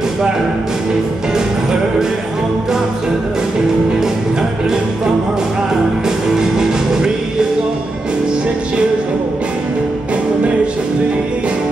leaving back. Hurry home, doctor! turning from her eye. Three years old, six years old, information please.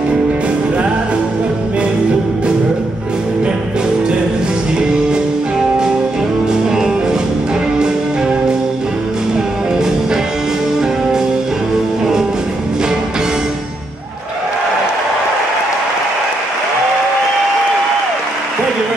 Thank you.